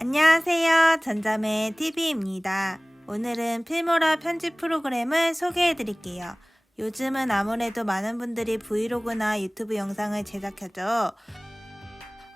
안녕하세요. 전자매 TV입니다. 오늘은 필모라 편집 프로그램을 소개해 드릴게요. 요즘은 아무래도 많은 분들이 브이로그나 유튜브 영상을 제작하죠.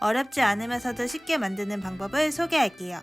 어렵지 않으면서도 쉽게 만드는 방법을 소개할게요.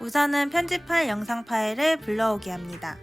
우선은 편집할 영상 파일을 불러오게 합니다.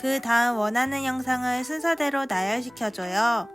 그 다음 원하는 영상을 순서대로 나열시켜줘요.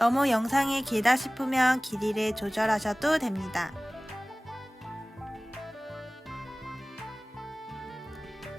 너무 영상이 길다 싶으면 길이를 조절하셔도 됩니다.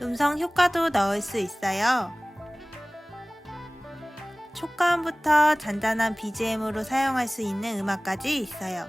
음성 효과도 넣을 수 있어요. 촉감부터 잔잔한 BGM으로 사용할 수 있는 음악까지 있어요.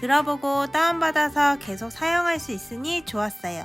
들어보고 다운받아서 계속 사용할 수 있으니 좋았어요.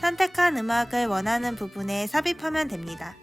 선택한 음악을 원하는 부분에 삽입하면 됩니다.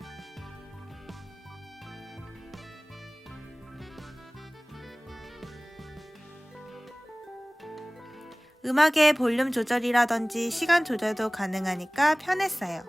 음악의 볼륨 조절이라든지 시간 조절도 가능하니까 편했어요.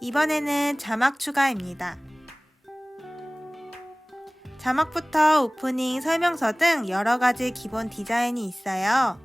이번에는 자막 추가입니다. 자막부터 오프닝, 설명서 등 여러 가지 기본 디자인이 있어요.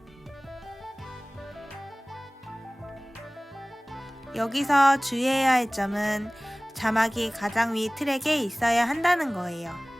여기서 주의해야 할 점은 자막이 가장 위 트랙에 있어야 한다는 거예요.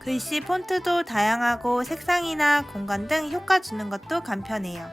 글씨 폰트도 다양하고 색상이나 공간 등 효과 주는 것도 간편해요.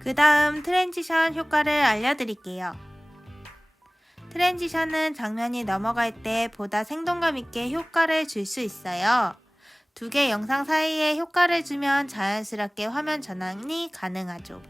그 다음 트랜지션 효과를 알려드릴게요. 트랜지션은 장면이 넘어갈 때 보다 생동감 있게 효과를 줄 수 있어요. 두 개 영상 사이에 효과를 주면 자연스럽게 화면 전환이 가능하죠.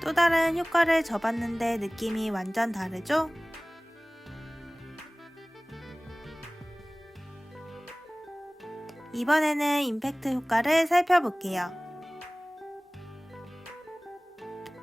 또 다른 효과를 줘봤는데 느낌이 완전 다르죠? 이번에는 임팩트 효과를 살펴볼게요.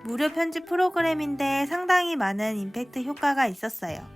무료 편집 프로그램인데 상당히 많은 임팩트 효과가 있었어요.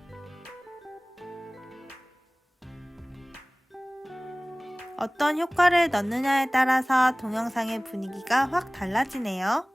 어떤 효과를 넣느냐에 따라서 동영상의 분위기가 확 달라지네요.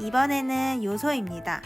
이번에는 요소입니다.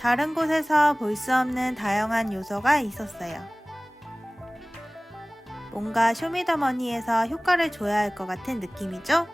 다른 곳에서 볼 수 없는 다양한 요소가 있었어요. 뭔가 쇼미더머니에서 효과를 줘야 할 것 같은 느낌이죠?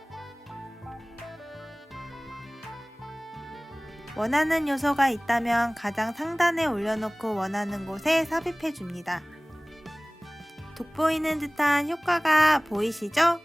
원하는 요소가 있다면 가장 상단에 올려놓고 원하는 곳에 삽입해 줍니다. 돋보이는 듯한 효과가 보이시죠?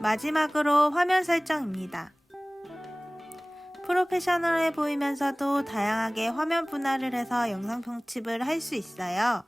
마지막으로 화면 설정입니다. 프로페셔널해 보이면서도 다양하게 화면 분할을 해서 영상 편집을 할 수 있어요.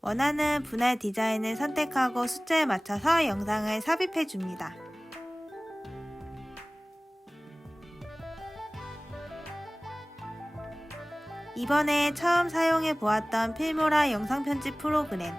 원하는 분할 디자인을 선택하고 숫자에 맞춰서 영상을 삽입해 줍니다. 이번에 처음 사용해 보았던 필모라 영상 편집 프로그램.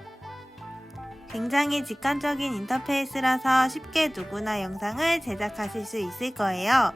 굉장히 직관적인 인터페이스라서 쉽게 누구나 영상을 제작하실 수 있을 거예요.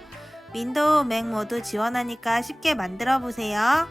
윈도우, 맥 모두 지원하니까 쉽게 만들어 보세요.